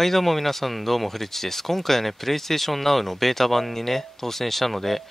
はいどうも皆さんどうもフレッチです。今回はね PlayStation Now のベータ版にね当選したので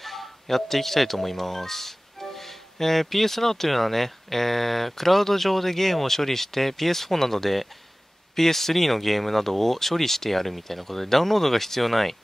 やっていきたいと思います。えー、PS Now というのはね、えー、クラウド上でゲームを処理して PS4 などで PS3 のゲームなどを処理してやるみたいなことでダウンロードが必要ない、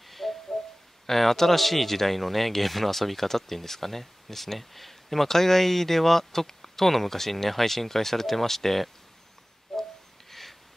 えー、新しい時代のねゲームの遊び方っていうんですかね。ですね。で、まあ、海外ではと当の昔にね配信開されてまして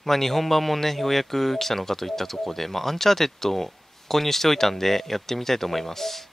まあ、日本版もね、ようやく来たのかといったところで、まあ、アンチャーテッドを購入しておいたんで、やってみたいと思います。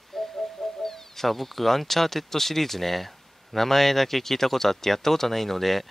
さあ、僕、アンチャーテッドシリーズね、名前だけ聞いたことあってやったことないので、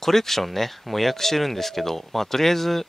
コレクションね、もう予約してるんですけど、まあ、とりあえず、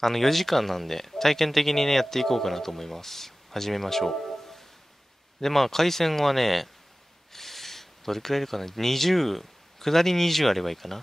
あの、4時間なんで、体験的にね、やっていこうかなと思います。始めましょう。で、まあ、回線はね、どれくらいいるかな ?20、下り20あればいいかな？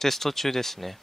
テスト中ですね。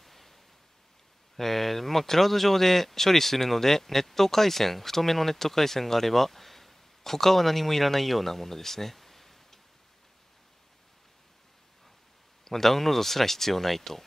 えー、まあ、クラウド上で処理するので、ネット回線、太めのネット回線があれば、他は何もいらないようなものですね。まあ、ダウンロードすら必要ないと。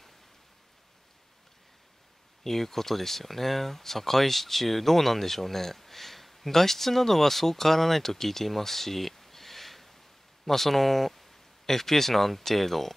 いうことですよね。さあ、開始中、どうなんでしょうね。画質などはそう変わらないと聞いていますし、まあ、その、FPS の安定度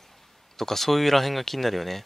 とかそういうらへんが気になるよね。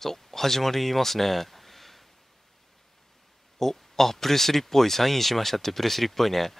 そう始まりますね。おあプレスリーっぽい。サインしましたって。プレスリーっぽいね。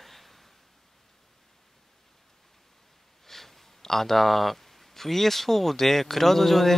あだ PS4 でクラウド上で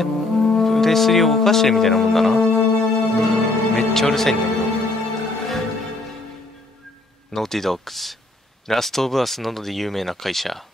プレスリーを動かしてるみたいなもんだな。めっちゃうるさいんだけど。ノーティドッグスラストオブアスなどで有名な会社。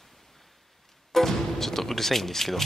ちょっとうるさいんですけど。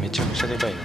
めちゃくちゃでかいな。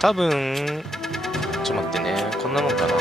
多分ちょっと待ってね。こんなもんかな。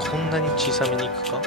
こんなに小さめにいくか、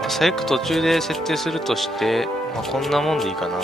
まあ、最悪途中で設定するとして、まあ、こんなもんでいいかな。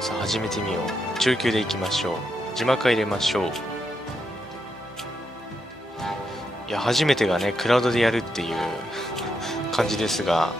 さあ始めてみよう。中級でいきましょう。字幕入れましょう。いや初めてがねクラウドでやるっていう感じですが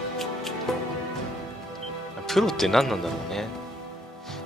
プロって何なんだろうね。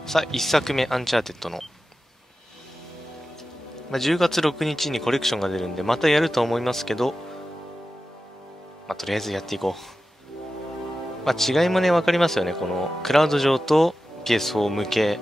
さあ1作目アンチャーテッドの、まあ、10月6日にコレクションが出るんでまたやると思いますけどまあ、とりあえずやっていこう、まあ、違いもね分かりますよね。このクラウド上と PS4 向け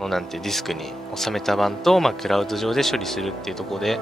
のなんてディスクに収めた版と、まあ、クラウド上で処理するっていうところで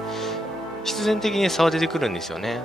必然的に差は出てくるんですよね。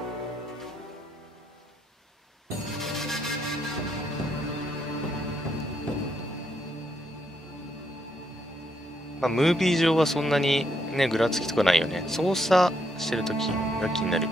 まあ、ムービー上はそんなにねぐらつきとかないよね操作してる時が気になる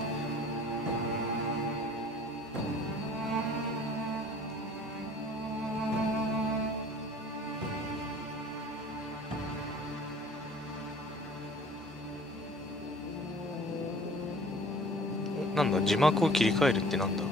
字幕を切り替えるってなんだ。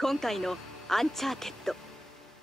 今回のアンチャーテッド。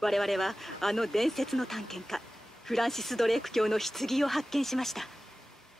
我々はあの伝説の探検家フランシス・ドレーク卿の棺を発見しました。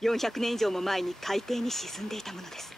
400年以上も前に海底に沈んでいたものです。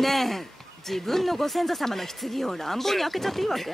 ねえ自分のご先祖様の棺を乱暴に開けちゃっていいわけ？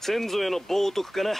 先祖への冒涜かな。っ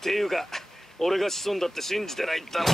ていうか俺が子孫だって信じてないっての。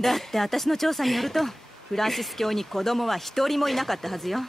だって私の調査によるとフランシス教に子供は一人もいなかったはずよ。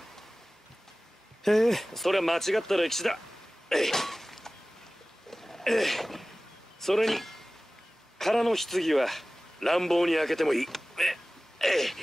へえそれは間違った歴史だ。ええそれに空の棺は乱暴に開けてもいい。ええ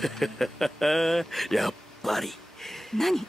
やっぱり。何？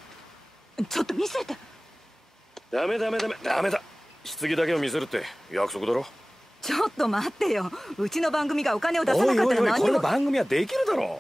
ちょっと見せて。ダメダメダメダメだ。棺だけを見せるって約束だろ。ちょっと待ってよ。うちの番組がお金を出さなかったら何も。この番組はできるだろ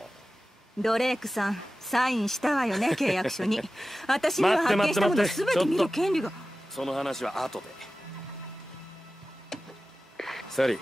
う。ドレークさんサインしたわよね 契約書に。私には発見したもの全て見る権利が。その話は後で。サリー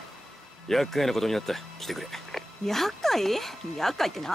厄介なことになった来てくれ厄介厄介って何？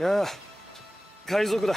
ああ海賊だ。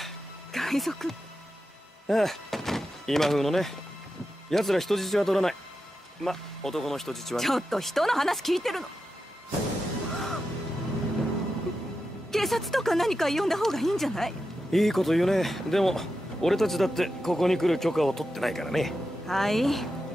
海賊？ああ今風のね奴ら人質は取らない。ま男の人質はね。ちょっと人の話聞いてるの。警察とか何か呼んだ方がいいんじゃない？いいこと言うね。でも俺たちだってここに来る許可を取ってないからね。はい。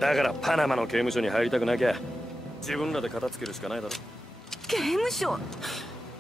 だからパナマの刑務所に入りたくなきゃ自分らで片付けるしかないだろ刑務所。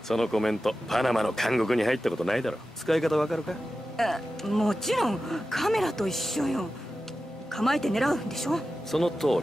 そのコメントパナマの監獄に入ったことないだろ。使い方わかるか？えもちろん。カメラと一緒よ。構えて狙うんでしょ？その通り。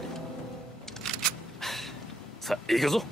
さあ行くぞ。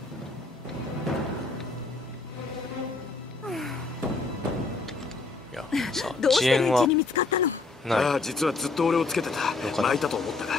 いや さどうして遅延は？連中に見つかったの？ない。ああ実はずっと俺をつけてた。かった。巻いたと思ったが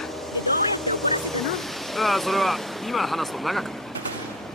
ああそれは今話すと長く。なる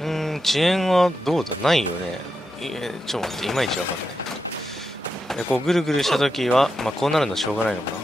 うーん遅延はどうだ？ないよね。いえちょっと待っていまいちわかんない。でこうぐるぐるした時は、まあ、こうなるのはしょうがないのかな？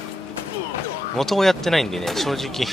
元をやってないんでね正直。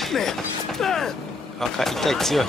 あか痛い強い。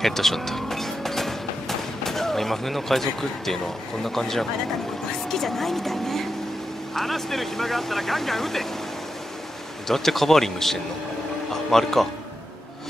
ヘッドショット、まあ、今風の海賊っていうのはこんな感じなのあなたのことは好きじゃないみたいね。話してる暇があったらガンガン撃て。どうやってカバーリングしてんの？あ丸か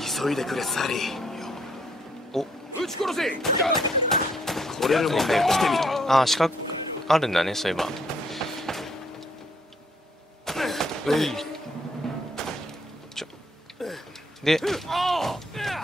急いでくれサリー。お。撃ち殺せこれでも来てみろ。あ四角あるんだねそういえば。うい。ちょ。で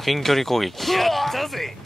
近距離攻撃。やったぜ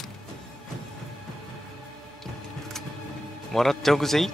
もらっておくぜ。い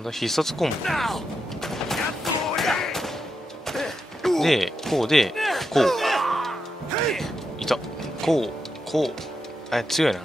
なんだ必殺コンボでこうでこう。いた。こうこう。あ強いな。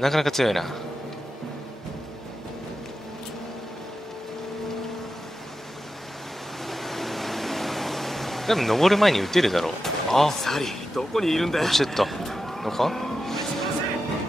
なかなか強いな。でも登る前に撃てるだろう。あ。サリーどこにいるんだあ落ちてったのか？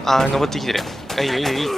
あー登ってきてる。はいはいはい行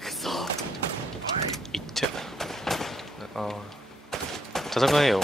くぞ行ってあー戦えよ。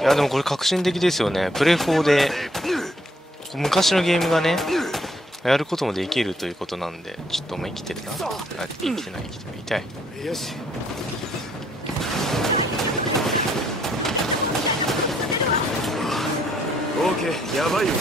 いやでもこれ革新的ですよね。プレ4で昔のゲームがねやることもできるということなんでちょっとお前生きてるな。あ生きてない生きてない。痛い。やばいよ。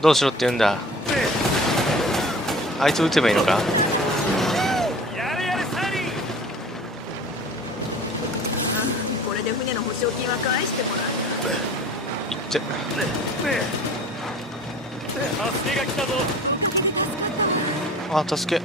どうしろって言うんだ？あいつ撃てばいいのか？やれやれサリー。これで船の保証金は返してもらういってねえ助けが来たぞあ助け。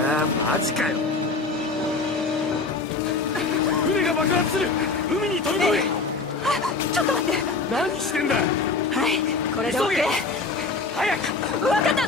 ああマジかよ。船が爆発する。海に飛び込め。ちょっと待って。何してんだ？はいこれで急 OK げ早く。分かった。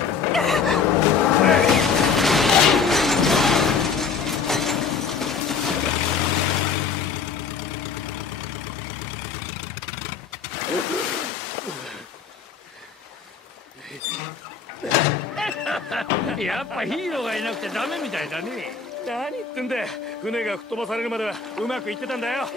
やっぱヒーローがいなくてダメみたいだね。何言ってんだ船が吹っ飛ばされるまではうまくいってたんだよ。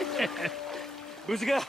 無事か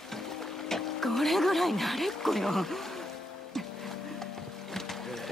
これぐらい慣れっこよ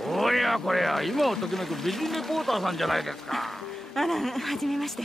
おやこれや今をときめく美人レポーターさんじゃないですか。あらはじめまして。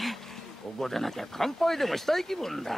ここでなきゃ乾杯でもしたい気分だ。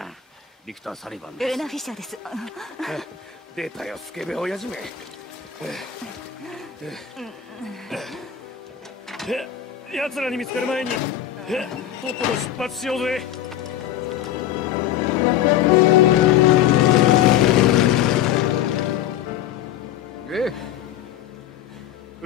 ビクター・サリバンです。エレナ・フィッシャーです。出たよスケベ親父め。え奴らに見つかる前にえとっとと出発しようぜ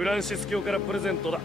フランシス教からプレゼントだ。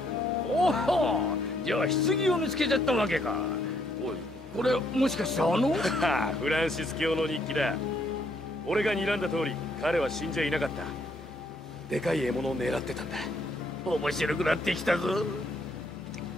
おおじゃあ棺を見つけちゃったわけか。おいこれもしかしてあの？はあフランシス教の日記だ。俺が睨んだ通り彼は死んじゃいなかった。でかい獲物を狙ってたんだ。面白くなってきたぞ。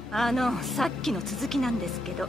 あのさっきの続きなんですけど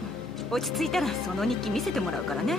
落ち着いたらその日記見せてもらうからね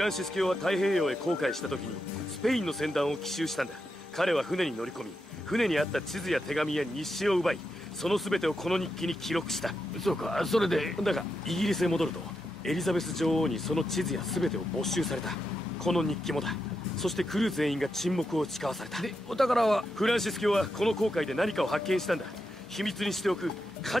ンシス教は太平洋へ航海した時にスペインの船団を奇襲したんだ。彼は船に乗り込み船にあった地図や手紙や日誌を奪いその全てをこの日記に記録した。そうかそれで。だがイギリスへ戻るとエリザベス女王にその地図や全てを没収された。この日記もだ。そしてクルー全員が沈黙を誓わされた。でお宝は？フランシス教はこの航海で何かを発見したんだ。秘密にしておく価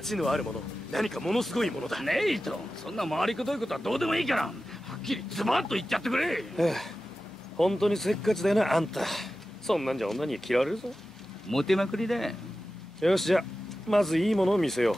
値のあるもの何かものすごいものだ。ネイトそんな回りくどいことはどうでもいいからはっきりズバッと言っちゃってくれ。本当にせっかちだよなあんた。そんなんじゃ女に嫌われるぞ。モテまくりだ。よしじゃあまずいいものを見せよ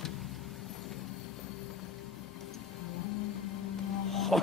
どう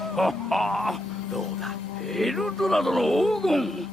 だ？エルドラドの黄金。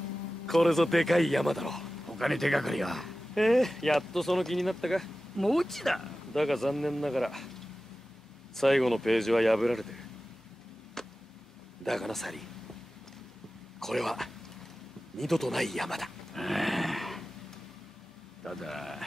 これぞでかい山だろ。他に手がかりは？ええやっとその気になったか。もちだだが残念ながら最後のページは破られてる。だがなサリー。これは二度とない山だ。ただ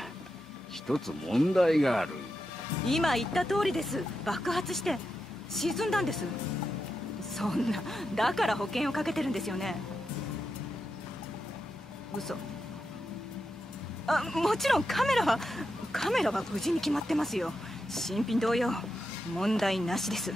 一つ問題がある。今言った通りです。爆発して沈んだんです。そんなだから保険をかけてるんですよね。嘘。あもちろんカメラはカメラは無事に決まってますよ。新品同様問題なしです。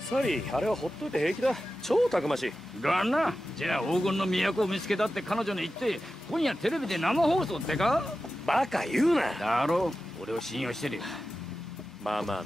サリーあれはほっといて平気だ。超たくましい。がなじゃあ黄金の都を見つけたって彼女に言って今夜テレビで生放送ってか？バカ言うな。だろう。俺を信用してるよ。まあま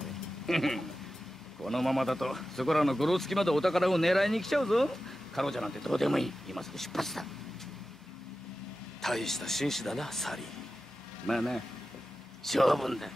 あね。このままだとそこらのゴロつきまでお宝を狙いに来ちゃうぞ。彼女なんてどうでもいい。今すぐ出発だ。大した紳士だなサリー。まあな勝負んだ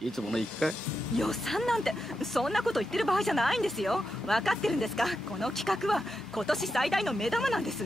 いつもの一回？予算なんてそんなこと言ってる場合じゃないんですよ。分かってるんですか？この企画は今年最大の目玉なんです。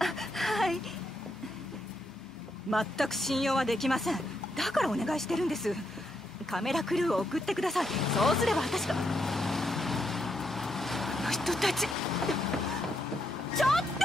あはい。全く信用はできません。だからお願いしてるんです。カメラクルーを送ってください。そうすれば私が。あの人たち。ちょっと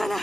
さない。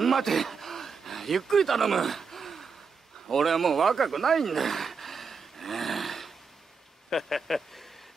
待て。ゆっくり頼む。俺はもう若くないんだ。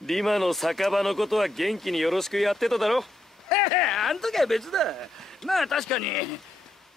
リマの酒場のことは元気によろしくやってただろ。あん時は別だ。まあ確かに。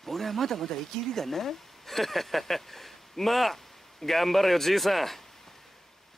俺はまだまだ生きるがな まあ頑張れよじいさん。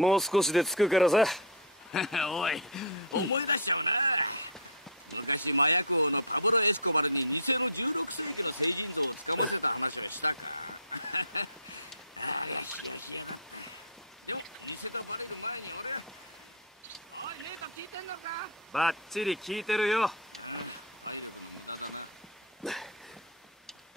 もう少しで着くからさ。おい思い出しちゃうな。昔麻薬王のパブロ・エスコバルに2016世の製品を使った話をしたかおいメーカー聞いてんのか？バッチリ聞いてるよ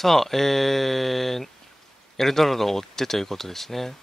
さあ、えー、エルドラドを追ってということですね。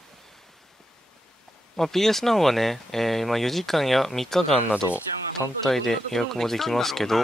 まあ、PS Now はね、えー、まあ4時間や3日間など単体で予約もできますけど、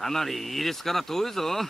かなりイギリスから遠いぞ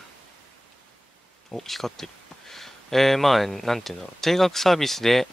お、光ってる。えー、まあ、なんていうんだろう、定額サービスで、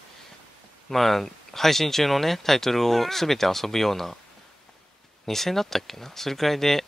まあ、配信中のね、タイトルを全て遊ぶような、2000円だったっけな？それくらいで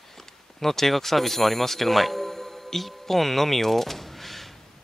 の定額サービスもありますけど、まあ、1本のみを、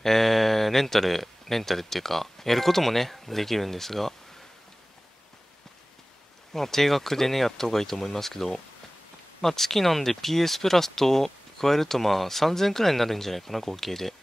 えー、レンタル、レンタルっていうか、やることもね、できるんですが、まあ、定額でね、やった方がいいと思いますけど、まあ、月なんで PS プラスと加えると、まあ、3000くらいになるんじゃないかな、合計で。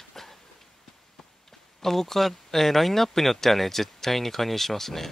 まあ、僕は、えーラインナップによってはね、絶対に加入しますね。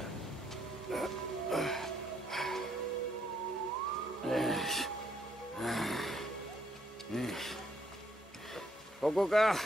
ここか。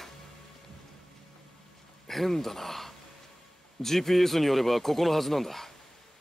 変だな。GPS によればここのはずなんだ。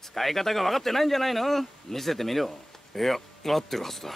使い方が分かってないんじゃないの？見せてみろ。いや合ってるはずだ。こ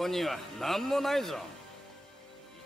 こには何もないぞ。い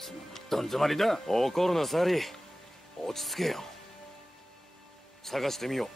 つものどん詰まりだ。怒るなサリー。落ち着けよ。探してみよ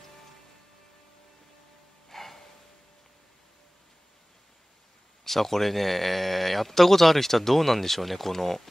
さあこれね、えーやったことある人はどうなんでしょうねこの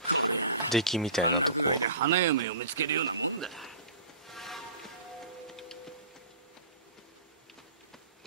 出来みたいなとこ花嫁を見つけるようなもんだ。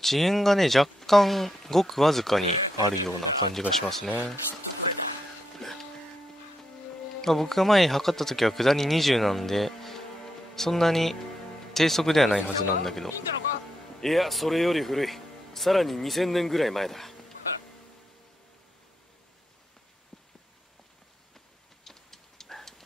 遅延がね若干ごくわずかにあるような感じがしますね、まあ、僕が前測った時は下り20なんでそんなに低速ではないはずなんだけど。ういやそれより古い。さらに2000年ぐらい前だ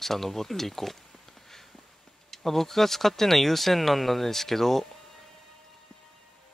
さあ登っていこう、まあ、僕が使ってるのは有線なんですけど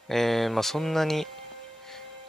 えー、まあそんなに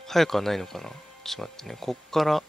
速くはないのかな。ちょっと待ってね。こっから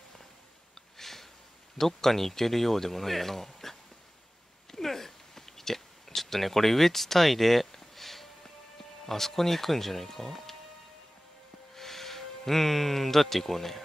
どっかに行けるようでもないよな。いてちょっとねこれ上伝いであそこに行くんじゃないか？うーんどうやって行こうね。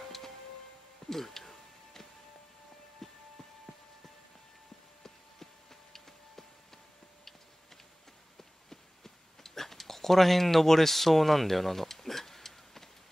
こら辺登れそうなんだよな。の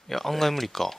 いや案外無理か。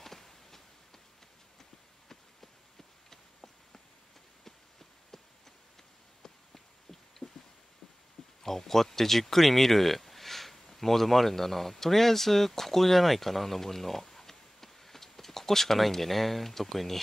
あこうやってじっくり見るモードもあるんだな。とりあえずここじゃないかな登るのは。ここしかないんでね特に。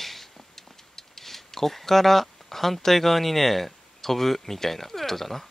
こっから反対側にね飛ぶみたいなことだな。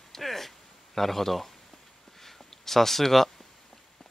なるほど。さすが。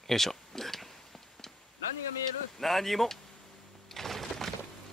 よいしょ。何が見える？何も。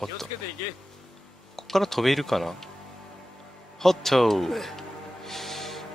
気をおっと。つけていけ。ここから飛べるかな？ホット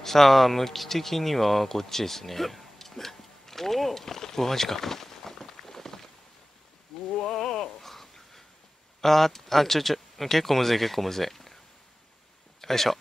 さあ向き的にはこっちですね。おお。うわマジか。うわあーあちょちょ結構むずい結構むずい。よいしょ。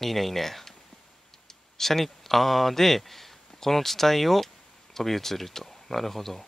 いいねいいね。下にあーでこの伝いを飛び移ると。なるほど。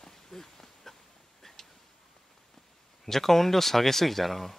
若干音量下げすぎたな。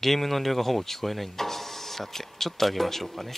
ゲームの音量がほぼ聞こえないんです。さてちょっと上げましょうかね。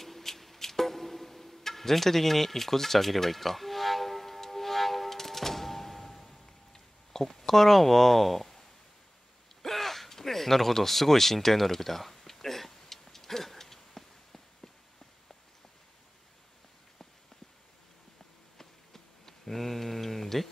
全体的に1個ずつ上げればいいか。こっからはなるほどすごい身体能力だ。うーんで？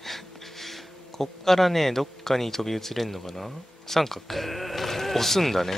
こっからねどっかに飛び移れんのかな？三角。押すんだね。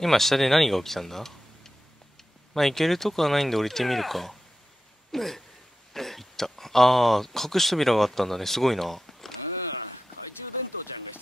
今下で何が起きたんだ？まあ行けるとこはないんで降りてみるか。行った。ああ隠し扉があったんだね。すごいな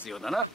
必要だな。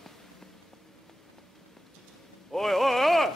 おいおいおい！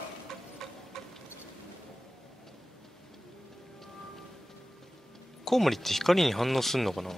コウモリって光に反応すんのかな？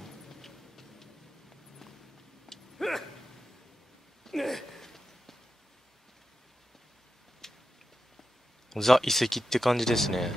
ザ遺跡って感じですね。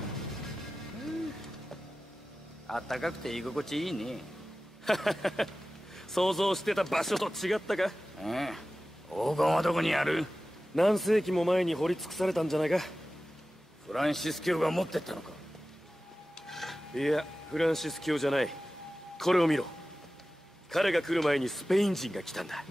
あったかくて居心地いいね。想像してた場所と違ったか？うん。黄金はどこにある？何世紀も前に掘り尽くされたんじゃないか？フランシス教が持ってったのか。いやフランシス教じゃない。これを見ろ。彼が来る前にスペイン人が来たんだ。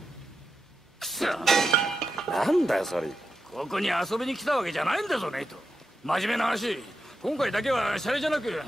くそ。なんだよそれ。ここに遊びに来たわけじゃないんだぞネイト。真面目な話。今回だけはシャレじゃなく。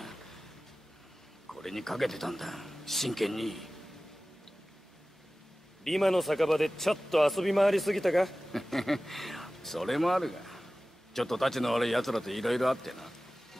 これにかけてたんだ。真剣にリマの酒場でちょっと遊び回りすぎたか？それもあるがちょっとたちの悪い奴らといろいろあってな。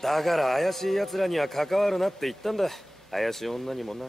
だから怪しい奴らには関わるなって言ったんだ。怪しい女にもな。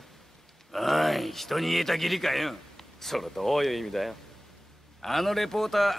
おい人に言えた義理かよ。それどういう意味だよ？あのレポータ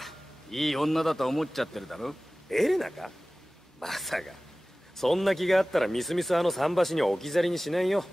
ーいい女だと思っちゃってるだろ？エレナか？まさか。そんな気があったらみすみすあの桟橋に置き去りにしないよ。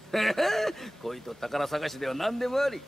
恋と宝探しでは何でもあり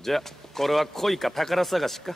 じゃあこれは恋か宝探しか？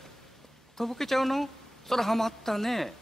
とぼけちゃうの？そらハマったね。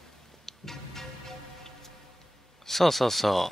さあさあさあ。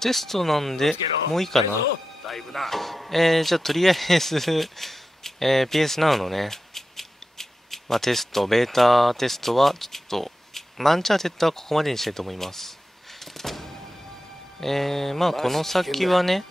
テストなんでもういいかな？えー、じゃあとりあえず、えー、PS Now のね、まあ、テスト、ベータテストはちょっと、アンチャーテッドはここまでにしたいと思います。えー、まあこの先はね、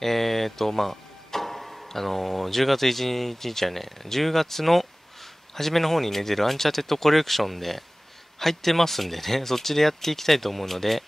えーと、まあ、あのー10月1日じゃね、10月の初めの方にね、出るアンチャーテッドコレクションで入ってますんでね、そっちでやっていきたいと思うので、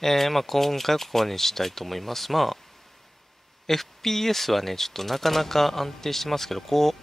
えー、まあ今回はここにしたいと思います。まあ、FPS はね、ちょっとなかなか安定してますけど、こう、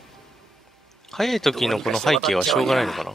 早い時のこの背景はしょうがないのかな？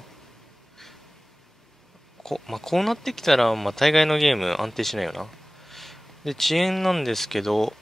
こ,、まあ、こうなってきたら、まあ、大概のゲーム安定しないよな。で、遅延なんですけど、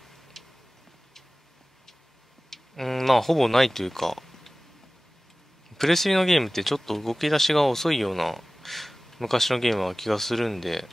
うん、まあ、ほぼないというか、プレスリーのゲームってちょっと動き出しが遅いような昔のゲームは気がするんで、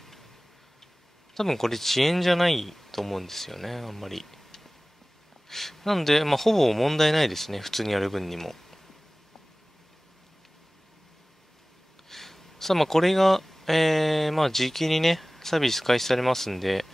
多分これ遅延じゃないと思うんですよね、あんまり。なんで、まあ、ほぼ問題ないですね、普通にやる分にも。さあ、まあ、これが、えー、まあ、時期にね、サービス開始されますんで、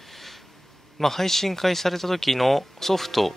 まあ、配信開始された時のソフト、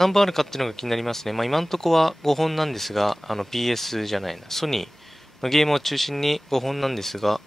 何本あるかっていうのが気になりますね。まあ、今のとこは5本なんですが、あの PS じゃないな、ソニーのゲームを中心に5本なんですが、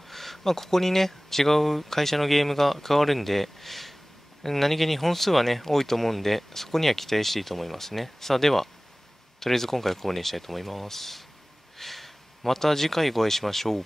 まあ、ここにね、違う会社のゲームが加わるんで、何気に本数はね、多いと思うんで、そこには期待していいと思いますね。さあ、では、とりあえず今回はここまでにしたいと思います。また次回ご会いしましょう。